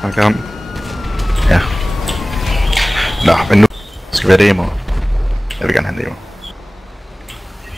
snakke om. Ja. Nå, men nu skal vi have demo. Jeg vil gerne have en demo.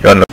Jørgen